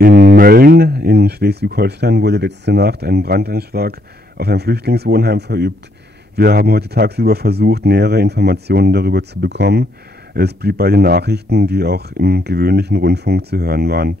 In Mölln in Schleswig-Holstein wurde letzte Nacht ein Brandanschlag auf ein Flüchtlingswohnheim verübt. Wir haben heute tagsüber versucht, nähere Informationen darüber zu bekommen. Es blieb bei den Nachrichten, die auch im gewöhnlichen Rundfunk zu hören waren.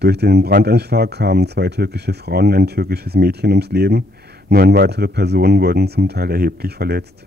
Durch den Brandanschlag kamen zwei türkische Frauen und ein türkisches Mädchen ums Leben. Neun weitere Personen wurden zum Teil erheblich verletzt.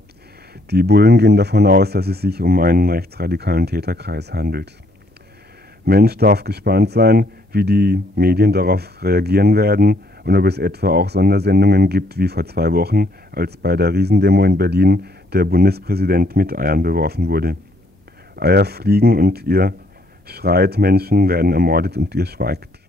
Die Bullen gehen davon aus, dass es sich um einen rechtsradikalen Täterkreis handelt. Mensch darf gespannt sein, wie die Medien darauf reagieren werden und ob es etwa auch Sondersendungen gibt wie vor zwei Wochen, als bei der Riesendemo in Berlin der Bundespräsident mit Eiern beworfen wurde. Eier fliegen und ihr schreit, Menschen werden ermordet und ihr schweigt.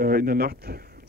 Äh, in der Nacht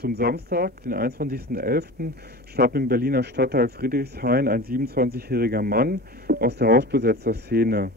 zum Samstag, den 21.11., starb im Berliner Stadtteil Friedrichshain ein 27-jähriger Mann aus der Hausbesetzerszene.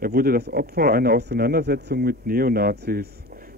Er wurde das Opfer einer Auseinandersetzung mit Neonazis.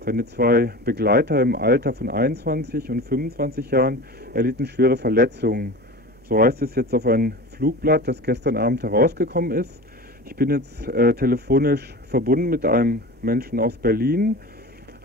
Seine zwei Begleiter im Alter von 21 und 25 Jahren erlitten schwere Verletzungen. So heißt es jetzt auf ein Flugblatt, das gestern Abend herausgekommen ist. Ich bin jetzt äh, telefonisch verbunden mit einem Menschen aus Berlin.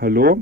Hallo.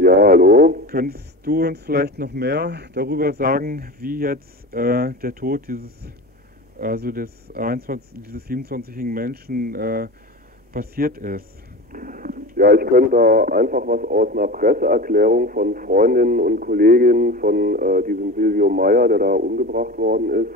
Ja, hallo. Könntest du uns vielleicht noch mehr darüber sagen, wie jetzt äh, der Tod dieses, also des 21, dieses 27-jährigen Menschen äh, passiert ist? Ja, ich könnte da einfach was aus einer Presseerklärung von Freundinnen und Kolleginnen von äh, diesem Silvio Meyer, der da umgebracht worden ist,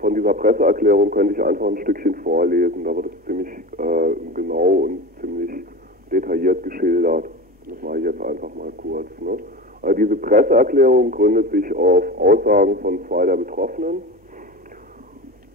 von dieser Presseerklärung könnte ich einfach ein Stückchen vorlesen. Da wird es ziemlich äh, genau und ziemlich detailliert geschildert. Das mache ich jetzt einfach mal kurz. Ne? Also diese Presseerklärung gründet sich auf Aussagen von zwei der Betroffenen.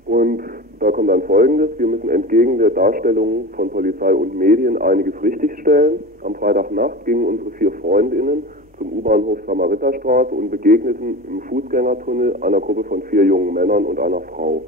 Und da kommt dann Folgendes. Wir müssen entgegen der Darstellung von Polizei und Medien einiges richtigstellen. Am Freitagnacht gingen unsere vier Freundinnen zum U-Bahnhof Samariterstraße und begegneten im Fußgängertunnel einer Gruppe von vier jungen Männern und einer Frau.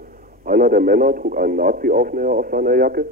Einer der Männer trug einen Nazi-Aufnäher auf seiner Jacke.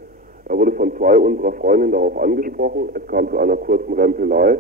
Er wurde von zwei unserer Freundinnen darauf angesprochen. Es kam zu einer kurzen Rempelei.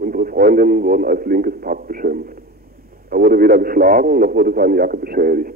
Unsere Freundinnen wurden als linkes Pack beschimpft. Er wurde weder geschlagen, noch wurde seine Jacke beschädigt.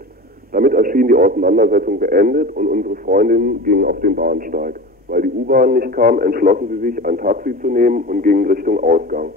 Damit erschien die Auseinandersetzung beendet und unsere Freundinnen gingen auf den Bahnsteig. Weil die U-Bahn nicht kam, entschlossen sie sich, ein Taxi zu nehmen und gingen Richtung Ausgang.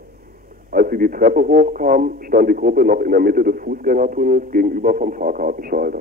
Als sie die Treppe hochkamen, stand die Gruppe noch in der Mitte des Fußgängertunnels gegenüber vom Fahrkartenschalter.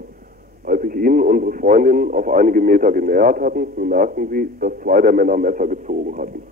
Als sich ihnen unsere Freundinnen auf einige Meter genähert hatten, bemerkten sie, dass zwei der Männer Messer gezogen hatten.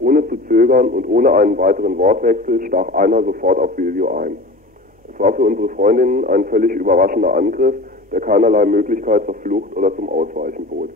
Ohne zu zögern und ohne einen weiteren Wortwechsel stach einer sofort auf Silvio ein. Es war für unsere Freundinnen ein völlig überraschender Angriff, der keinerlei Möglichkeit zur Flucht oder zum Ausweichen bot.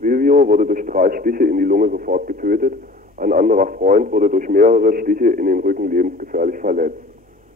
Silvio wurde durch drei Stiche in die Lunge sofort getötet, ein anderer Freund wurde durch mehrere Stiche in den Rücken lebensgefährlich verletzt.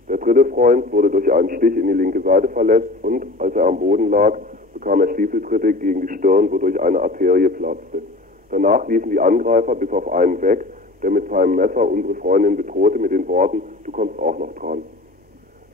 Der dritte Freund wurde durch einen Stich in die linke Seite verletzt und, als er am Boden lag, bekam er Stiefeltritte gegen die Stirn, wodurch eine Arterie platzte. Danach liefen die Angreifer bis auf einen weg, der mit seinem Messer unsere Freundin bedrohte mit den Worten, du kommst auch noch dran.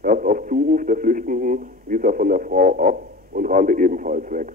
Erst auf Zuruf der Flüchtenden ließ er von der Frau ab und rannte ebenfalls weg.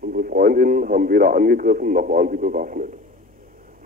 Unsere Freundinnen haben weder angegriffen noch waren sie bewaffnet.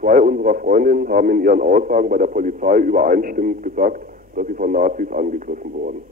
Zwei unserer Freundinnen haben in ihren Aussagen bei der Polizei übereinstimmend gesagt, dass sie von Nazis angegriffen wurden.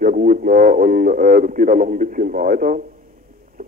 Ja gut, na, und äh, das geht dann noch ein bisschen weiter,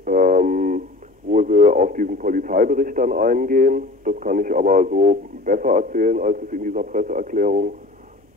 ähm, wo sie auf diesen Polizeibericht dann eingehen. Das kann ich aber so besser erzählen, als es in dieser Presseerklärung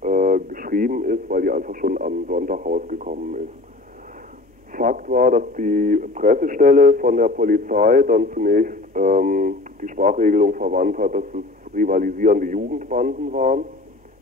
äh, geschrieben ist, weil die einfach schon am Sonntag rausgekommen ist. Fakt war, dass die Pressestelle von der Polizei dann zunächst ähm, die Sprachregelung verwandt hat, dass es rivalisierende Jugendbanden waren,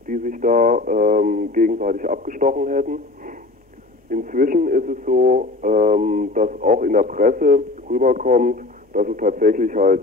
die sich da ähm, gegenseitig abgestochen hätten. Inzwischen ist es so, ähm, dass auch in der Presse rüberkommt, dass es tatsächlich halt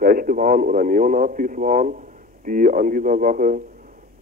Rechte waren oder Neonazis waren, die an dieser Sache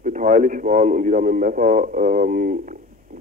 beteiligt waren und die da mit dem Messer ähm,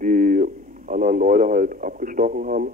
die anderen Leute halt abgestochen haben.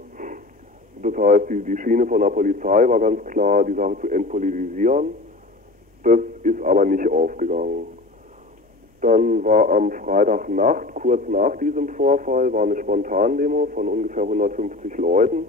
Das heißt, die, die Schiene von der Polizei war ganz klar, die Sache zu entpolitisieren. Das ist aber nicht aufgegangen. Dann war am Freitagnacht, kurz nach diesem Vorfall, war eine Spontandemo von ungefähr 150 Leuten,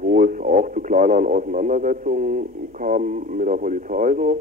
wo es auch zu kleineren Auseinandersetzungen kam mit der Polizei so.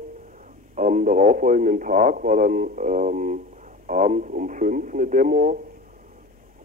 Am darauffolgenden Tag war dann ähm, abends um fünf eine Demo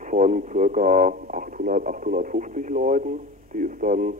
von circa 800, 850 Leuten. Die ist dann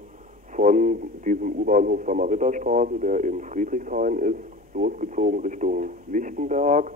von diesem U-Bahnhof Samariterstraße, der in Friedrichshain ist, losgezogen Richtung Lichtenberg.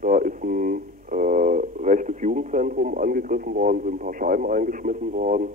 Da ist ein äh, rechtes Jugendzentrum angegriffen worden, sind ein paar Scheiben eingeschmissen worden.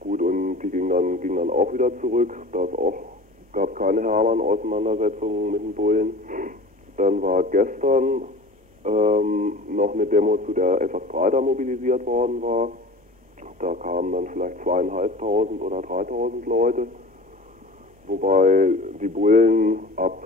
Gut, und die ging dann, ging dann auch wieder zurück. Da gab es keine Hermann-Auseinandersetzungen mit den Bullen. Dann war gestern ähm, noch eine Demo, zu der etwas breiter mobilisiert worden war. Da kamen dann vielleicht zweieinhalbtausend oder dreitausend Leute, wobei die Bullen ab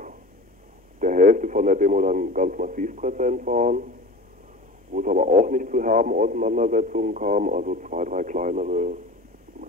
der Hälfte von der Demo dann ganz massiv präsent waren, wo es aber auch nicht zu herben Auseinandersetzungen kam, also zwei, drei kleinere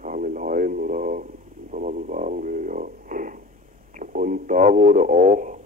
Rangeleien oder wie man so sagen will, ja. Und da wurde auch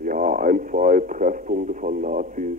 ja, ein, zwei Treffpunkte von Nazis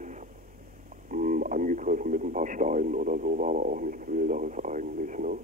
mh, hm, angegriffen mit ein paar Steinen oder so, war aber auch nichts Wilderes eigentlich. Ne?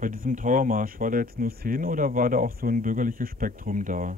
Bei diesem Trauermarsch, war da jetzt nur Szene oder war da auch so ein bürgerliches Spektrum da?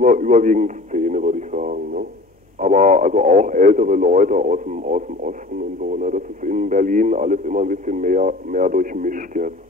Über, überwiegend Szene, würde ich sagen. Ne? Aber also auch ältere Leute aus dem, aus dem Osten und so. Ne? Das ist in Berlin alles immer ein bisschen mehr, mehr durchmischt jetzt.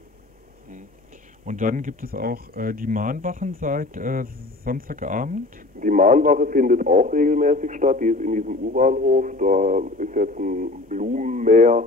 Und dann gibt es auch äh, die Mahnwachen seit äh, Samstagabend? Die Mahnwache findet auch regelmäßig statt. Die ist in diesem U-Bahnhof. Da ist jetzt ein Blumenmeer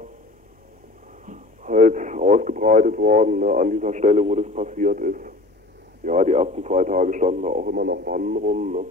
halt ausgebreitet worden ne, an dieser Stelle, wo das passiert ist. Ja, die ersten zwei Tage standen da auch immer noch Bannen rum. Ne?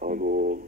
Also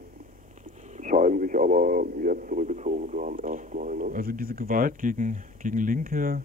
scheinen sich aber jetzt zurückgezogen zu haben erstmal. Ne? Also diese Gewalt gegen, gegen Linke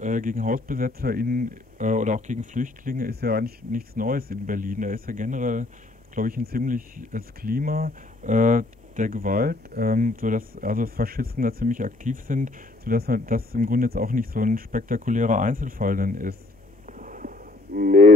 äh, gegen HausbesetzerInnen äh, oder auch gegen Flüchtlinge ist ja eigentlich nichts Neues in Berlin. Da ist ja generell, glaube ich, ein ziemliches Klima äh, der Gewalt, ähm, sodass also Faschisten da ziemlich aktiv sind, sodass das im Grunde jetzt auch nicht so ein spektakulärer Einzelfall dann ist.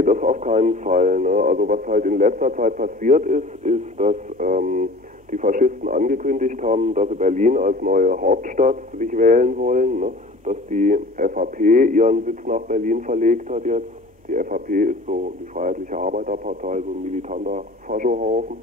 Das auf keinen Fall. Ne? Also was halt in letzter Zeit passiert ist, ist, dass ähm, die Faschisten angekündigt haben, dass sie Berlin als neue Hauptstadt sich wählen wollen. Ne? dass die FAP ihren Sitz nach Berlin verlegt hat jetzt. Die FAP ist so die Freiheitliche Arbeiterpartei, so ein militanter Faschohaufen.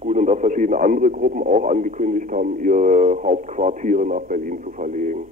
Gut, und dass verschiedene andere Gruppen auch angekündigt haben, ihre Hauptquartiere nach Berlin zu verlegen.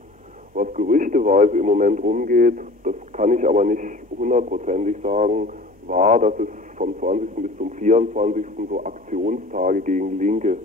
Was gerüchteweise im Moment rumgeht, das kann ich aber nicht hundertprozentig sagen, war, dass es vom 20. bis zum 24. so Aktionstage gegen Linke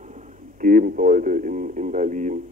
geben sollte in, in Berlin.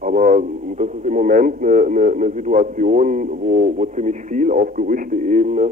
Aber das ist im Moment eine, eine, eine Situation, wo, wo ziemlich viel auf Gerüchteebene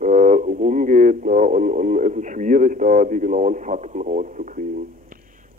äh, rumgeht ne? und, und es ist schwierig, da die genauen Fakten rauszukriegen.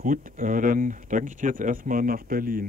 Gut, äh, dann danke ich dir jetzt erstmal nach Berlin.